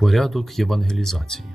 Порядок євангелізації.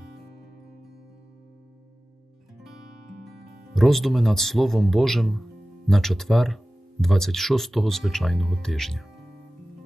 Роздуми над Словом Божим на четвер 26-го звичайного тижня.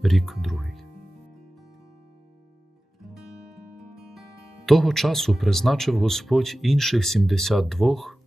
Рік другий. Того часу призначив Господь інших сімдесят двох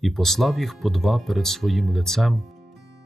і послав їх по два перед своїм лицем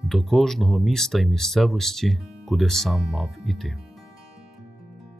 до кожного міста і місцевості, куди сам мав іти.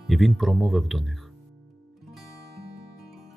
І він промовив до них: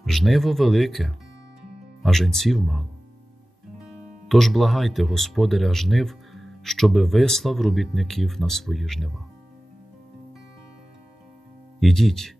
Жниво велике, а женців мало. Тож благайте Господаря жнив, щоби вислав робітників на свої жнива. Ідіть,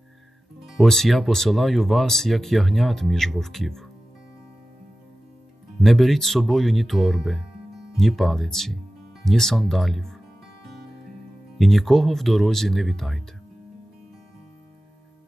ось я посилаю вас, як ягнят між вовків. Не беріть з собою ні торби, ні палиці, ні сандалів, і нікого в дорозі не вітайте.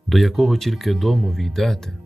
До якого тільки дому війдете,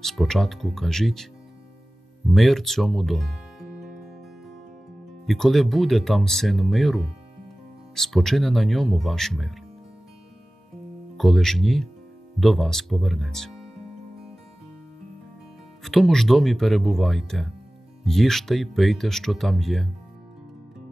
спочатку кажіть мир цьому дому. І коли буде там син миру, спочине на ньому ваш мир. Коли ж ні, до вас повернеться. В тому ж домі перебувайте, їжте й пийте, що там є,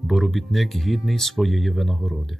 бо робітник гідний своєї винагороди.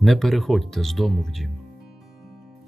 Не переходьте з дому в дім,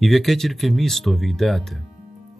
і в яке тільки місто війдете,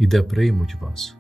і де приймуть вас,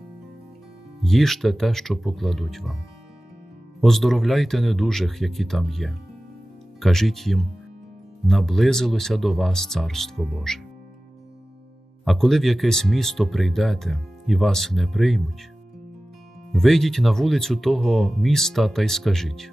їжте те, що покладуть вам. Оздоровляйте недужих, які там є, кажіть їм, наблизилося до вас Царство Боже. А коли в якесь місто прийдете і вас не приймуть, вийдіть на вулицю того міста та й скажіть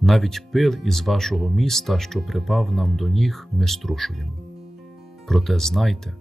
навіть пил із вашого міста, що припав нам до ніг, ми струшуємо. Проте знайте,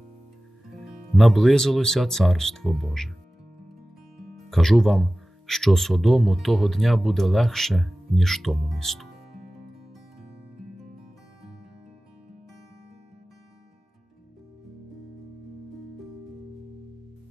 наблизилося Царство Боже. Кажу вам, що Содому того дня буде легше, ніж тому місту.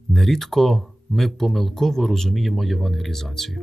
Нерідко ми помилково розуміємо євангелізацію.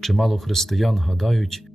Чимало християн гадають,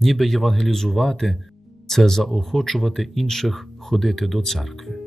ніби євангелізувати це заохочувати інших ходити до церкви.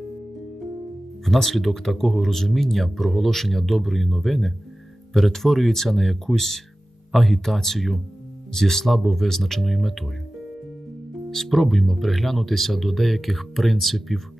Внаслідок такого розуміння проголошення доброї новини перетворюється на якусь агітацію зі слабо визначеною метою. Спробуймо приглянутися до деяких принципів,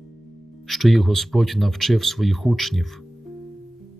що їх Господь навчив своїх учнів,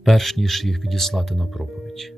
перш ніж їх відіслати на проповідь.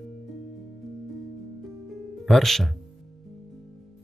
Перше,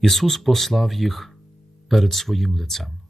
Ісус послав їх перед своїм лицем.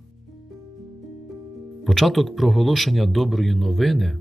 Початок проголошення доброї новини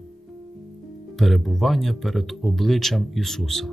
перебування перед обличчям Ісуса,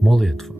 молитва.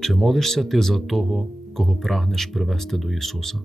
Чи молишся ти за того, кого прагнеш привести до Ісуса?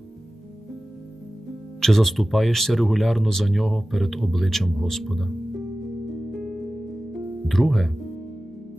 Чи заступаєшся регулярно за Нього перед обличчям Господа? Друге,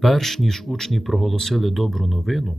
перш ніж учні проголосили добру новину,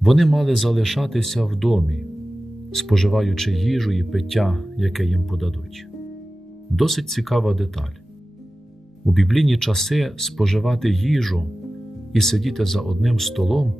вони мали залишатися в домі, споживаючи їжу і пиття, яке їм подадуть. Досить цікава деталь. У біблійні часи споживати їжу і сидіти за одним столом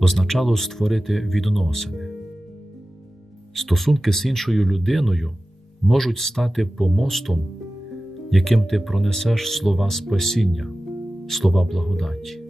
означало створити відносини. Стосунки з іншою людиною можуть стати помостом, яким ти пронесеш слова спасіння, слова благодаті.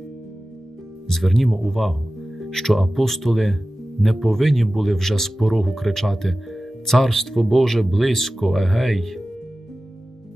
Звернімо увагу, що апостоли не повинні були вже з порогу кричати Царство Боже близько, егей.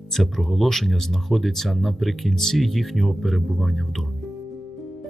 Це проголошення знаходиться наприкінці їхнього перебування в домі.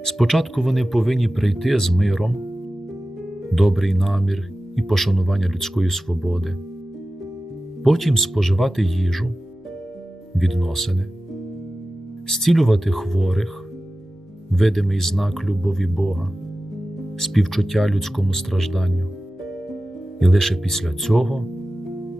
Спочатку вони повинні прийти з миром, добрий намір і пошанування людської свободи, потім споживати їжу, відносини, зцілювати хворих, видимий знак любові Бога, співчуття людському стражданню, і лише після цього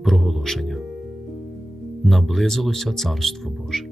проголошення наблизилося Царство Боже.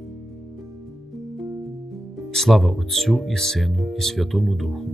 Слава Отцю і Сину, і Святому Духу,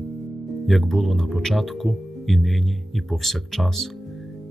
як було на початку, і нині, і повсякчас,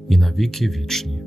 і на віки вічні.